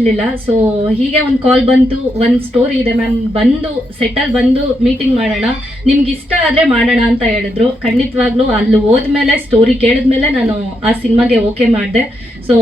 ಇರಲಿಲ್ಲ. ಸೊ ಹೀಗೆ ಒಂದು ಕಾಲ್ ಬಂತು, ಒಂದು ಸ್ಟೋರಿ ಇದೆ ಮ್ಯಾಮ್ ಬಂದು ಸೆಟಲ್ ಬಂದು ಮೀಟಿಂಗ್ ಮಾಡೋಣ. ನಿಮ್ಗೆ ಇಷ್ಟ ಆದರೆ ಮಾಡೋಣ ಅಂತ ಹೇಳಿದ್ರು. ಖಂಡಿತವಾಗ್ಲೂ ಅಲ್ಲಿ ಹೋದ್ಮೇಲೆ ಸ್ಟೋರಿ ಕೇಳಿದ್ಮೇಲೆ ನಾನು ಆ ಸಿನಿಮಾಗೆ ಓಕೆ ಮಾಡಿದೆ. ಸೊ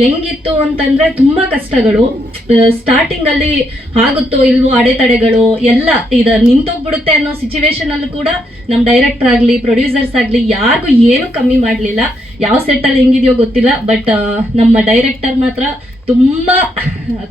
ಹೆಂಗಿತ್ತು ಅಂತಂದ್ರೆ ತುಂಬಾ ಕಷ್ಟಗಳು. ಸ್ಟಾರ್ಟಿಂಗ್ ಅಲ್ಲಿ ಆಗುತ್ತೋ ಇಲ್ವೋ ಅಡೆತಡೆಗಳು ಎಲ್ಲ ಇದ ನಿಂತೋಗ್ಬಿಡುತ್ತೆ ಅನ್ನೋ ಸಿಚುವೇಶನ್ ಅಲ್ಲಿ ಕೂಡ ನಮ್ಮ ಡೈರೆಕ್ಟರ್ ಆಗ್ಲಿ ಪ್ರೊಡ್ಯೂಸರ್ಸ್ ಆಗ್ಲಿ ಯಾರಿಗೂ ಏನು ಕಮ್ಮಿ ಮಾಡಲಿಲ್ಲ. ಯಾವ ಸೆಟ್ ಅಲ್ಲಿ ಹೆಂಗಿದೆಯೋ ಗೊತ್ತಿಲ್ಲ. ಬಟ್ ನಮ್ಮ ಡೈರೆಕ್ಟರ್ ಮಾತ್ರ ತುಂಬಾ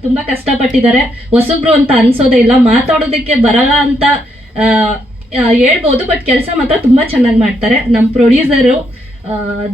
ತುಂಬಾ ಕಷ್ಟಪಟ್ಟಿದ್ದಾರೆ. ಹೊಸಬ್ರು ಅಂತ ಅನ್ಸೋದೇ ಇಲ್ಲ. ಮಾತಾಡೋದಕ್ಕೆ ಬರಲ್ಲ ಅಂತ ಹೇಳ್ಬೋದು ಬಟ್ ಕೆಲಸ ಮಾತ್ರ ತುಂಬಾ ಚೆನ್ನಾಗಿ ಮಾಡ್ತಾರೆ. ನಮ್ಮ ಪ್ರೊಡ್ಯೂಸರು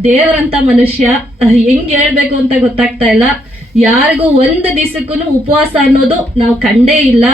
ದೇವರಂತ ಮನುಷ್ಯ, ಹೆಂಗೆ ಹೆಂಗ್ ಹೇಳ್ಬೇಕು ಅಂತ ಗೊತ್ತಾಗ್ತಾ ಇಲ್ಲ. ಯಾರಿಗೂ ಒಂದು ದಿವಸಕ್ಕೂ ಉಪವಾಸ ಅನ್ನೋದು ನಾವು ಕಂಡೇ ಇಲ್ಲ.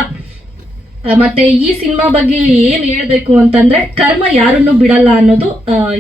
ಮತ್ತೆ ಈ ಸಿನಿಮಾ ಬಗ್ಗೆ ಏನು ಹೇಳಬೇಕು ಅಂತಂದ್ರೆ, ಕರ್ಮ ಯಾರನ್ನು ಬಿಡಲ್ಲ ಅನ್ನೋದು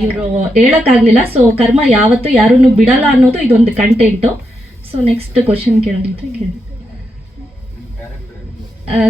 ಇವರು ಹೇಳಕ್ಕಾಗ್ಲಿಲ್ಲ. ಸೊ ಕರ್ಮ ಯಾವತ್ತು ಯಾರನ್ನು ಬಿಡಲ್ಲ ಅನ್ನೋದು ಇದೊಂದು ಕಂಟೆಂಟು ಸೊ ನೆಕ್ಸ್ಟ್ ಕ್ವಶನ್ ಕೇಳೋದಿದ್ರೆ ಕೇಳಿ.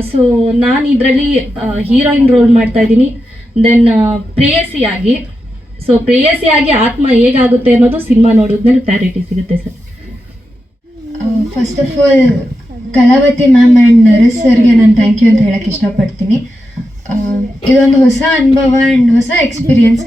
ಸೊ ನಾನು ಇದರಲ್ಲಿ ಹೀರೋಯಿನ್ ರೋಲ್ ಮಾಡ್ತಾ ಇದ್ದೀನಿ. ದೆನ್ ಪ್ರೇಯಸಿಯಾಗಿ. ಸೊ ಪ್ರೇಯಸಿಯಾಗಿ ಆತ್ಮ ಹೇಗಾಗುತ್ತೆ ಅನ್ನೋದು ಸಿನಿಮಾ ನೋಡಿದ್ಮೇಲೆ ಕ್ಲಾರಿಟಿ ಸಿಗುತ್ತೆ sir. First of all Kalavathi ma'am and Naresh ಸರ್ಗೆ ನಾನು ಥ್ಯಾಂಕ್ ಯು ಅಂತ ಹೇಳಕ್ಕೆ ಇಷ್ಟಪಡ್ತೀನಿ. ಇದೊಂದು ಹೊಸ ಅನುಭವ ಆ್ಯಂಡ್ ಹೊಸ ಎಕ್ಸ್ಪೀರಿಯನ್ಸ್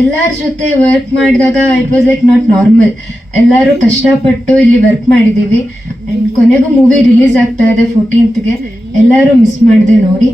ಎಲ್ಲರ ಜೊತೆ ವರ್ಕ್ ಮಾಡಿದಾಗ it was like not normal ಎಲ್ಲರೂ ಕಷ್ಟಪಟ್ಟು ಇಲ್ಲಿ ವರ್ಕ್ ಮಾಡಿದ್ದೀವಿ ಆ್ಯಂಡ್ ಕೊನೆಗೂ ಮೂವಿ ರಿಲೀಸ್ ಆಗ್ತಾ ಇದೆ ಫೋರ್ಟೀನ್ತ್ಗೆ ಎಲ್ಲರೂ ಮಿಸ್ ಮಾಡಿದೆ ನೋಡಿ.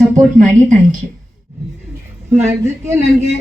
ಸಪೋರ್ಟ್ ಮಾಡಿ ಥ್ಯಾಂಕ್ ಯು ಮಾಡಿದ್ದಕ್ಕೆ ನನಗೆ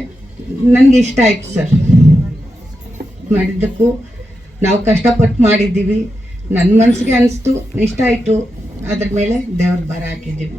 ನನಗೆ ಇಷ್ಟ ಆಯ್ತು ಸರ್ ಮಾಡಿದ್ದಕ್ಕೂ ನಾವು ಕಷ್ಟಪಟ್ಟು ಮಾಡಿದ್ದೀವಿ. ನನ್ನ ಮನಸ್ಸಿಗೆ ಅನಿಸ್ತು, ಇಷ್ಟ ಆಯಿತು. ಅದ್ರ ಮೇಲೆ ದೇವ್ರ ಬರ ಹಾಕಿದ್ದೀವಿ.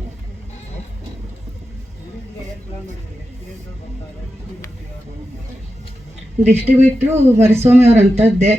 ಡಿಸ್ಟ್ರಿಬ್ಯೂಟ್ರು ಮರಿಸ್ವಾಮಿ ಅವರಂತ ದೇ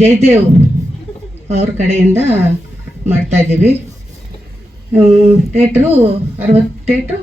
ಜಯದೇವ್ ಅವ್ರ ಕಡೆಯಿಂದ ಮಾಡ್ತಾಯಿದ್ದೀವಿ ಥೇಟ್ರು ಅರವತ್ತು ಥೇಟ್ರು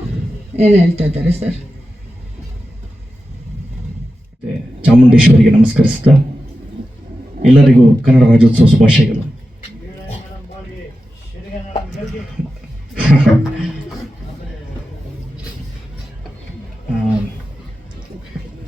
ಏನು ಹೇಳ್ತಾ ಇದ್ದಾರೆ ಸರ್? ಚಾಮುಂಡೇಶ್ವರಿಗೆ ನಮಸ್ಕರಿಸ್ತಾ, ಎಲ್ಲರಿಗೂ ಕನ್ನಡ ರಾಜ್ಯೋತ್ಸವ ಶುಭಾಶಯಗಳು.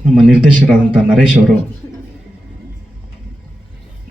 ನಮ್ಮ ನಿರ್ದೇಶಕರಾದಂಥ ನರೇಶ್ ಅವರು,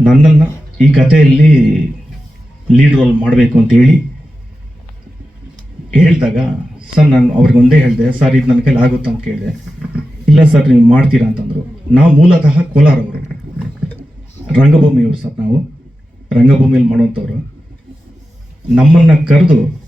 ನನ್ನನ್ನು ಈ ಕಥೆಯಲ್ಲಿ ಲೀಡ್ ರೋಲ್ ಮಾಡಬೇಕು ಅಂತೇಳಿ ಹೇಳಿದಾಗ, ಸರ್, ನಾನು ಅವ್ರಿಗೆ ಒಂದೇ ಹೇಳಿದೆ, ಸರ್, ಇದು ನನ್ನ ಕೈಲಿ ಆಗುತ್ತಾ? ಅಂತ ಕೇಳಿದೆ. ಇಲ್ಲ ಸರ್, ನೀವು ಮಾಡ್ತೀರಾ? ಅಂತಂದರು. ನಾವು ಮೂಲತಃ ಕೋಲಾರವರು ರಂಗಭೂಮಿಯವರು ಸರ್ ನಾವು. ರಂಗಭೂಮಿಯಲ್ಲಿ ಮಾಡುವಂಥವ್ರು. ನಮ್ಮನ್ನು ಕರೆದು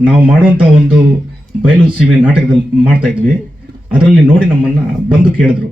ನಾವು ಮಾಡುವಂಥ ಒಂದು ಬಯಲು ಸೀಮೆ ನಾಟಕದಲ್ಲಿ ಮಾಡ್ತಾ ಇದ್ವಿ. ಅದರಲ್ಲಿ ನೋಡಿ ನಮ್ಮನ್ನು ಬಂದು ಕೇಳಿದ್ರು,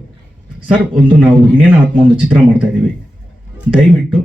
ಸರ್, ಒಂದು ನಾವು ಇನ್ನೇನ ಆತ್ಮ ಒಂದು ಚಿತ್ರ ಮಾಡ್ತಾ ಇದ್ದೀವಿ ದಯವಿಟ್ಟು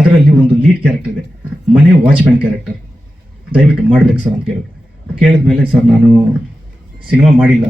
ಅದರಲ್ಲಿ ಒಂದು ಲೀಡ್ ಕ್ಯಾರೆಕ್ಟರ್ ಇದೆ, ಮನೆ ವಾಚ್ಮ್ಯಾನ್ ಕ್ಯಾರೆಕ್ಟರ್. ದಯವಿಟ್ಟು ಮಾಡ್ಬೇಕು ಸರ್ ಅಂತ ಕೇಳಿದ್ರು. ಕೇಳಿದ್ಮೇಲೆ, ಸರ್, ನಾನು ಸಿನಿಮಾ ಮಾಡಿಲ್ಲ.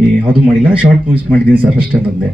ಈ ಯಾವುದು ಮಾಡಿಲ್ಲ, ಶಾರ್ಟ್ ಮೂವೀಸ್ ಮಾಡಿದ್ದೀನಿ ಸರ್ ಅಷ್ಟೇ ಅಂತಂದೆ.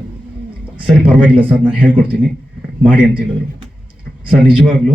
ಸರಿ, ಪರವಾಗಿಲ್ಲ ಸರ್, ನಾನು ಹೇಳ್ಕೊಡ್ತೀನಿ. ಮಾಡಿ ಅಂತ ಹೇಳಿದ್ರು. ಸರ್, ನಿಜವಾಗ್ಲೂ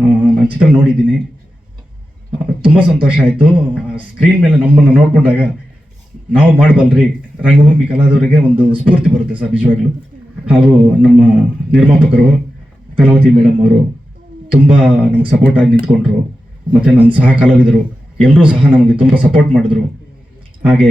ನಾನು ಚಿತ್ರ ನೋಡಿದ್ದೀನಿ. ತುಂಬ ಸಂತೋಷ ಆಯಿತು. ಸ್ಕ್ರೀನ್ ಮೇಲೆ ನಮ್ಮನ್ನು ನೋಡಿಕೊಂಡಾಗ ನಾವು ಮಾಡಬಲ್ರಿ. ರಂಗಭೂಮಿ ಕಲಾದವರಿಗೆ ಒಂದು ಸ್ಫೂರ್ತಿ ಬರುತ್ತೆ ಸರ್ ನಿಜವಾಗ್ಲೂ. ಹಾಗೂ ನಮ್ಮ ನಿರ್ಮಾಪಕರು ಕಲಾವತಿ ಮೇಡಮ್ ಅವರು ತುಂಬ ನಮಗೆ ಸಪೋರ್ಟ್ ಆಗಿ ನಿಂತ್ಕೊಂಡ್ರು. ಮತ್ತು ನನ್ನ ಸಹ ಕಲಾವಿದರು ಎಲ್ಲರೂ ಸಹ ನಮಗೆ ತುಂಬ ಸಪೋರ್ಟ್ ಮಾಡಿದ್ರು. ಹಾಗೆ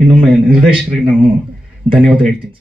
ಇನ್ನೊಮ್ಮೆ ನಿರ್ದೇಶಕರಿಗೆ ನಾವು ಧನ್ಯವಾದ ಹೇಳ್ತೀನಿ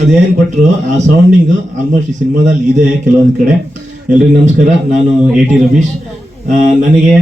ಅದೇನು ಕೊಟ್ಟರು ಆ ಸೌಂಡಿಂಗ್ ಆಲ್ಮೋಸ್ಟ್ ಈ ಸಿನಿಮಾದಲ್ಲಿ ಇದೆ ಕೆಲವೊಂದು ಕಡೆ. ಎಲ್ರಿಗೂ ನಮಸ್ಕಾರ ನಾನು ಎ ಟಿ ರವೀಶ್ ಆ, ನನಗೆ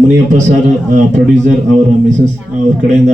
ಮುನಿಯಪ್ಪ ಸರ್ ಪ್ರೊಡ್ಯೂಸರ್ ಅವರ ಮಿಸಸ್ ಅವ್ರ ಕಡೆಯಿಂದ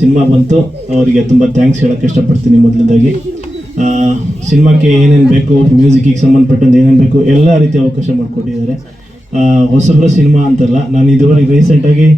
ಸಿನಿಮಾ ಬಂತು. ಅವರಿಗೆ ತುಂಬ ಥ್ಯಾಂಕ್ಸ್ ಹೇಳೋಕ್ಕೆ ಇಷ್ಟಪಡ್ತೀನಿ ಮೊದಲನೇದಾಗಿ ಸಿನಿಮಾಕ್ಕೆ ಏನೇನು ಬೇಕು ಮ್ಯೂಸಿಕ್ಕಿಗೆ ಸಂಬಂಧಪಟ್ಟಂತೆ ಏನೇನು ಬೇಕು, ಎಲ್ಲ ರೀತಿ ಅವಕಾಶ ಮಾಡಿಕೊಟ್ಟಿದ್ದಾರೆ. ಹೊಸಬ್ರ ಸಿನಿಮಾ ಅಂತಲ್ಲ, ನಾನು ಇದುವರೆಗೆ ರೀಸೆಂಟಾಗಿ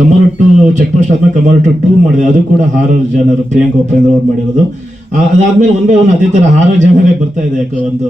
ಕಮರೊಟ್ಟು ಚೆಕ್ ಆದ್ಮೇಲೆ ಕಮರೊಟ್ಟು ಟೂ ಮಾಡಿದೆ. ಅದು ಕೂಡ ಹಾರರ್ ಜನರು, ಪ್ರಿಯಾಂಕ ಉಪೇಂದ್ರ ಅವ್ರು ಮಾಡಿರೋದು. ಅದಾದ್ಮೇಲೆ ಒನ್ ಒನ್ ಅದೇ ಥರ ಹಾರರ್ ಜನರೇ ಬರ್ತಾ ಇದೆ ಒಂದು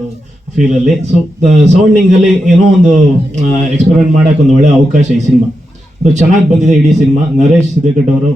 ಫೀಲಲ್ಲಿ ಸೊ ಸೌಂಡಿಂಗಲ್ಲಿ ಏನೋ ಒಂದು ಎಕ್ಸ್ಪೆರಿಮೆಂಟ್ ಮಾಡೋಕೆ ಒಂದು ಒಳ್ಳೆ ಅವಕಾಶ ಈ ಸಿನಿಮಾ. ಸೊ ಚೆನ್ನಾಗಿ ಬಂದಿದೆ ಇಡೀ ಸಿನಿಮಾ. ನರೇಶ್ ಸಿದ್ದೇಗಡ್ ಅವರು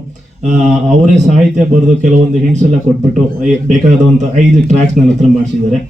ಅವರೇ ಸಾಹಿತ್ಯ ಬರೆದು ಕೆಲವೊಂದು ಹಿಂಟ್ಸ್ ಎಲ್ಲ ಕೊಟ್ಬಿಟ್ಟು ಬೇಕಾದಂಥ ಐದು ಟ್ರ್ಯಾಕ್ಸ್ ನನ್ನ ಹತ್ರ ಮಾಡಿಸಿದ್ದಾರೆ.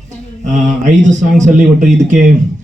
ಐದು ಸಾಂಗ್ಸ್ ಅಲ್ಲಿ ಒಟ್ಟು ಇದಕ್ಕೆ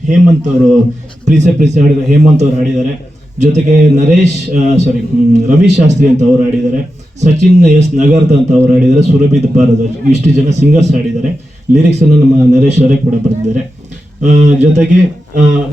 ಹೇಮಂತ್ ಅವರು, ಪ್ರೀಸೆ ಪ್ರೀಸೆ ಹಾಡಿದ ಹೇಮಂತ್ ಅವರು ಹಾಡಿದ್ದಾರೆ. ಜೊತೆಗೆ ನರೇಶ್ ಸಾರಿ ರವಿ ಶಾಸ್ತ್ರಿ ಅಂತ ಅವ್ರು ಆಡಿದ್ದಾರೆ ಸಚಿನ್, ಎಸ್, ನಗರ್ತ ಅಂತ ಅವ್ರು ಆಡಿದ್ದಾರೆ ಸುರಭಿ ಭಾರದ್ವಾಜ್ ಇಷ್ಟು ಜನ ಸಿಂಗರ್ಸ್ ಆಡಿದ್ದಾರೆ ಲಿರಿಕ್ಸನ್ನು ನಮ್ಮ ನರೇಶ್ ಅವರೇ ಕೂಡ ಬರೆದಿದ್ದಾರೆ. ಜೊತೆಗೆ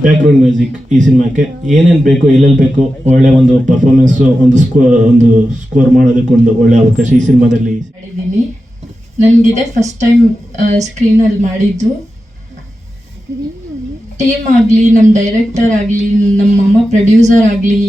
ಬ್ಯಾಕ್ಗ್ರೌಂಡ್ ಮ್ಯೂಸಿಕ್ ಈ ಸಿನಿಮಾಕ್ಕೆ ಏನೇನು ಬೇಕು, ಎಲ್ಲೆಲ್ಲಿ ಬೇಕು ಒಳ್ಳೆ ಒಂದು ಪರ್ಫಾರ್ಮೆನ್ಸ್ ಒಂದು ಸ್ಕೋ ಒಂದು ಸ್ಕೋರ್ ಮಾಡೋದಕ್ಕೊಂದು ಒಳ್ಳೆ ಅವಕಾಶ ಈ ಸಿನಿಮಾದಲ್ಲಿ. ಮಾಡಿದ್ದೀನಿ ನನಗಿದೆ ಫಸ್ಟ್ ಟೈಮ್ ಸ್ಕ್ರೀನಲ್ಲಿ ಮಾಡಿದ್ದು. ಟೀಮ್ ಆಗಲಿ ನಮ್ಮ ಡೈರೆಕ್ಟರ್ ಆಗಲಿ ನಮ್ಮ ಅಮ್ಮ ಪ್ರೊಡ್ಯೂಸರ್ ಆಗಲಿ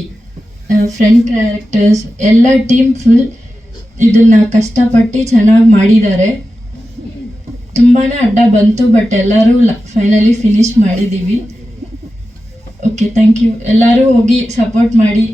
ಫ್ರೆಂಡ್ ಕ್ಯಾರೆಕ್ಟರ್ಸ್ ಎಲ್ಲ ಟೀಮ್ ಫುಲ್ ಇದನ್ನು ಕಷ್ಟಪಟ್ಟು ಚೆನ್ನಾಗಿ ಮಾಡಿದ್ದಾರೆ. ತುಂಬಾ ಅಡ್ಡ ಬಂತು ಬಟ್ ಎಲ್ಲರೂ ಫೈನಲಿ ಫಿನಿಶ್ ಮಾಡಿದ್ದೀವಿ. ಓಕೆ ಥ್ಯಾಂಕ್ ಯು ಎಲ್ಲರೂ ಹೋಗಿ ಸಪೋರ್ಟ್ ಮಾಡಿ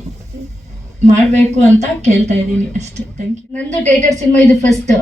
ಮಾಡಬೇಕು ಅಂತ ಕೇಳ್ತಾ ಇದ್ದೀನಿ ಅಷ್ಟೇ. ಥ್ಯಾಂಕ್ ಯು ನಂದು ಟೇಟರ್ ಸಿನಿಮಾ ಇದು ಫಸ್ಟ್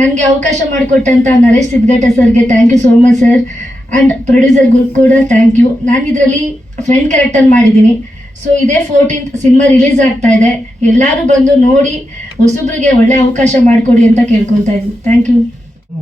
ನನಗೆ ಅವಕಾಶ ಮಾಡಿಕೊಟ್ಟಂತ ನರೇಶ್ ಸಿದ್ಗಟ್ಟ ಸರ್ಗೆ thank you so much sir and ಪ್ರೊಡ್ಯೂಸರ್ಗೂ ಕೂಡ ಥ್ಯಾಂಕ್ ಯು ನಾನು ಇದರಲ್ಲಿ ಫ್ರೆಂಡ್ ಕ್ಯಾರೆಕ್ಟರ್ ಮಾಡಿದ್ದೀನಿ. ಸೊ ಇದೇ ಫೋರ್ಟೀನ್ತ್ ಸಿನಿಮಾ ರಿಲೀಸ್ ಆಗ್ತಾ ಇದೆ. ಎಲ್ಲರೂ ಬಂದು ನೋಡಿ, ಹೊಸಬ್ರಿಗೆ ಒಳ್ಳೆ ಅವಕಾಶ ಮಾಡಿಕೊಡಿ ಅಂತ ಕೇಳ್ಕೊತಾ ಇದ್ದೀನಿ. ಥ್ಯಾಂಕ್ ಯು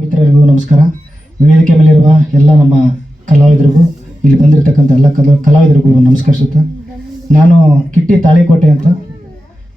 ಮಿತ್ರರಿಗೂ ನಮಸ್ಕಾರ. ವೇದಿಕೆ ಮೇಲಿರುವ ಎಲ್ಲ ನಮ್ಮ ಕಲಾವಿದರಿಗೂ, ಇಲ್ಲಿ ಬಂದಿರತಕ್ಕಂಥ ಎಲ್ಲ ಕಲಾ ಕಲಾವಿದರಿಗೂ ನಮಸ್ಕರಿಸುತ್ತಾ. ನಾನು ಕಿಟ್ಟಿ ತಾಳಿಕೋಟೆ ಅಂತ.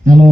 ನಾನು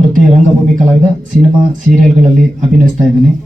ವೃತ್ತಿ ರಂಗಭೂಮಿ ಕಲಾವಿದ ಸಿನಿಮಾ ಸೀರಿಯಲ್ಗಳಲ್ಲಿ ಅಭಿನಯಿಸ್ತಾ ಇದ್ದೀನಿ.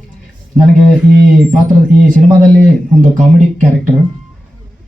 ನನಗೆ ಈ ಪಾತ್ರ, ಈ ಸಿನಿಮಾದಲ್ಲಿ ಒಂದು ಕಾಮಿಡಿ ಕ್ಯಾರೆಕ್ಟರ್,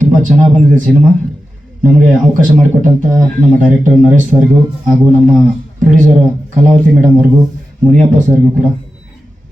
ತುಂಬ ಚೆನ್ನಾಗಿ ಬಂದಿದೆ ಸಿನಿಮಾ. ನಮಗೆ ಅವಕಾಶ ಮಾಡಿಕೊಟ್ಟಂಥ ನಮ್ಮ ಡೈರೆಕ್ಟರ್ ನರೇಶ್ ಸರ್ಗೂ ಹಾಗೂ ನಮ್ಮ ಪ್ರೊಡ್ಯೂಸರ್ ಕಲಾವತಿ ಮೇಡಮ್ ಅವ್ರಿಗೂ, ಮುನಿಯಪ್ಪ ಸರ್ಗೂ ಕೂಡ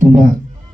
ತುಂಬ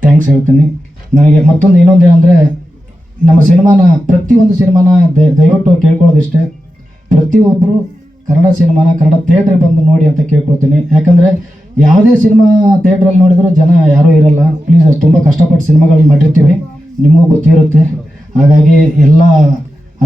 ಥ್ಯಾಂಕ್ಸ್ ಹೇಳ್ತೀನಿ. ನನಗೆ ಮತ್ತೊಂದು ಇನ್ನೊಂದು ಏನಂದರೆ, ನಮ್ಮ ಸಿನಿಮಾನ, ಪ್ರತಿಯೊಂದು ಸಿನಿಮಾನ ದಯ- ದಯವಿಟ್ಟು ಕೇಳ್ಕೊಳ್ಳೋದಿಷ್ಟೇ. ಪ್ರತಿಯೊಬ್ಬರು ಕನ್ನಡ ಸಿನಿಮಾನ, ಕನ್ನಡ ಥಿಯೇಟ್ರಿಗೆ ಬಂದು ನೋಡಿ ಅಂತ ಕೇಳ್ಕೊಳ್ತೀನಿ. ಯಾಕಂದರೆ ಯಾವುದೇ ಸಿನಿಮಾ ಥಿಯೇಟ್ರಲ್ಲಿ ನೋಡಿದರೂ ಜನ ಯಾರೂ ಇರಲ್ಲ. ಪ್ಲೀಸ್ ತುಂಬ ಕಷ್ಟಪಟ್ಟು ಸಿನಿಮಾಗಳನ್ನ ಮಾಡಿರ್ತೀವಿ. ನಿಮಗೂ ಗೊತ್ತಿರುತ್ತೆ. ಹಾಗಾಗಿ ಎಲ್ಲ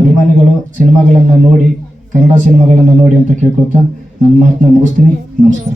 ಅಭಿಮಾನಿಗಳು ಸಿನಿಮಾಗಳನ್ನು ನೋಡಿ, ಕನ್ನಡ ಸಿನಿಮಾಗಳನ್ನು ನೋಡಿ ಅಂತ ಕೇಳ್ಕೊಳ್ತಾ ನನ್ನ ಮಾತನ್ನ ಮುಗಿಸ್ತೀನಿ. ನಮಸ್ಕಾರ.